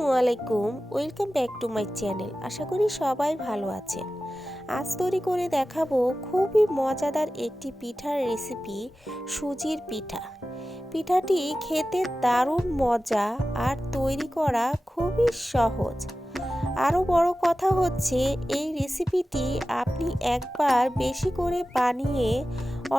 আসসালামু আলাইকুম, welcome back to my channel. আশা করি সবাই ভালো আছেন। আজ তৈরি করে দেখাবো খুবই মজাদার একটি পিঠার রেসিপি, সুজির পিঠা। পিঠাটি খেতে দারুণ মজা আর তৈরি করা খুবই সহজ। আরও বড় কথা হচ্ছে, এই রেসিপিটি আপনি একবার বেশি করে বানিয়ে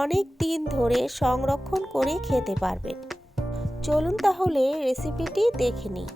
অনেক দিন ধরে সংরক্ষণ করে খেতে পারবেন। চলুন তাহলে রেসিপিটি দেখে নিই।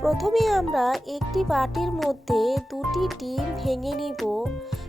প্রথমে আমরা একটি বাটির মধ্যে দুটি ডিম ভেঙে নিব।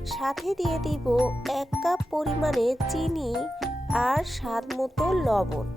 সাথে দিয়ে দিব এক কাপ পরিমাণে চিনি আর স্বাদ মতো লবণ।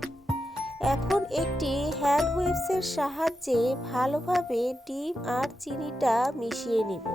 এখন একটি হ্যান্ড হুইপসের সাহায্যে ভালোভাবে ডিম আর চিনিটা মিশিয়ে নিব।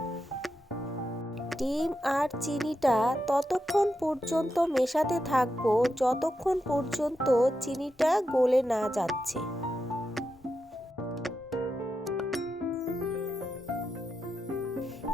ডিম আর চিনিটা ততক্ষণ পর্যন্ত মেশাতে থাকব যতক্ষণ পর্যন্ত চিনিটা গলে না যাচ্ছে।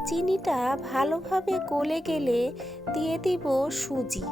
চিনিটা ভালোভাবে গলে গেলে দিয়ে দিব সুজি।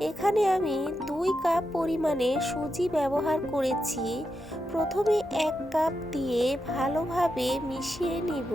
এখানে আমি দুই কাপ পরিমাণে সুজি ব্যবহার করেছি। প্রথমে এক কাপ দিয়ে ভালোভাবে মিশিয়ে নিব।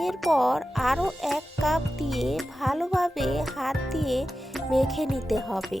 এরপর আরও এক কাপ দিয়ে ভালোভাবে হাত দিয়ে মেখে নিতে হবে।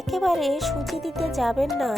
একেবারে সুজি দিতে যাবেন না,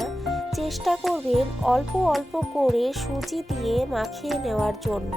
চেষ্টা করবেন অল্প অল্প করে সুজি দিয়ে মাখিয়ে নেওয়ার জন্য।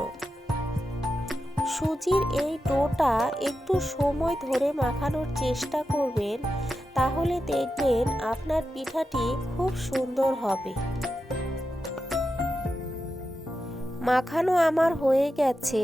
সুজির এই ডোটা একটু সময় ধরে মাখানোর চেষ্টা করবেন, তাহলে দেখবেন আপনার পিঠাটি খুব সুন্দর হবে। মাখানো আমার হয়ে গেছে।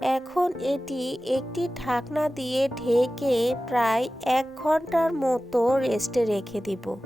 এখন এটি একটি ঢাকনা দিয়ে ঢেকে প্রায় এক ঘণ্টার মতো রেস্টে রেখে দিব।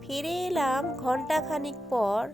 ফিরে এলাম ঘন্টাখানিক পর।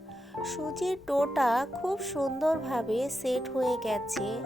সুজির ডোটা খুব সুন্দরভাবে সেট হয়ে গেছে।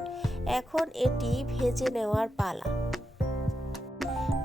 এখন এটি ভেজে নেওয়ার পালা।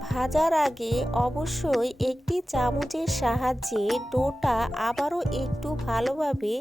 ভাজার আগে অবশ্যই একটি চামচের সাহায্যে ডোটা আবারও একটু ভালোভাবে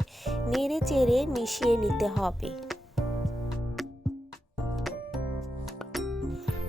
নেড়ে চেড়ে মিশিয়ে নিতে হবে।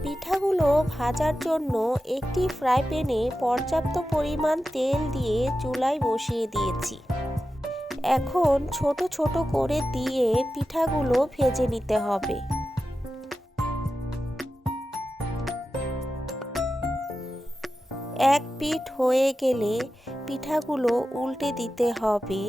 পিঠাগুলো ভাজার জন্য একটি ফ্রাই প্যানে পর্যাপ্ত পরিমাণ তেল দিয়ে চুলায় বসিয়ে দিয়েছি। এখন ছোট ছোট করে দিয়ে পিঠাগুলো ভেজে নিতে হবে। এক পিঠ হয়ে গেলে পিঠাগুলো উল্টে দিতে হবে।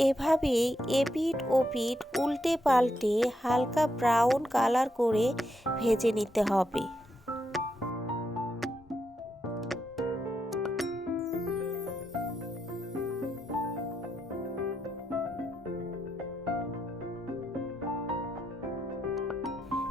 এভাবেই এপিঠ ও পিঠ উল্টে পাল্টে হালকা ব্রাউন কালার করে ভেজে নিতে হবে।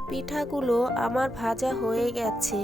পিঠাগুলো আমার ভাজা হয়ে গেছে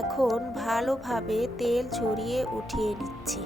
এখন ভালোভাবে তেল ছড়িয়ে উঠিয়ে নিচ্ছি।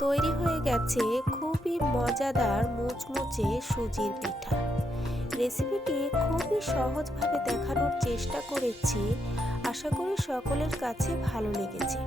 তৈরি হয়ে গেছে মজাদার মুচমুচে সুজির পিঠা। রেসিপিটি খুবই সহজভাবে দেখানোর চেষ্টা করেছি। আশা করি সকলের কাছে ভালো লেগেছে।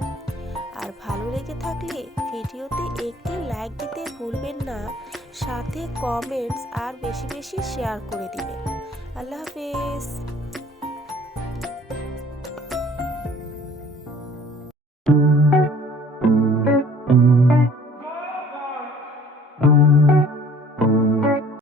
আর ভালো লেগে থাকলে ভিডিওতে একটি লাইক দিতে ভুলবেন না। সাথে কমেন্টস আর বেশি বেশি শেয়ার করে দিবেন। আল্লাহ হাফেজ।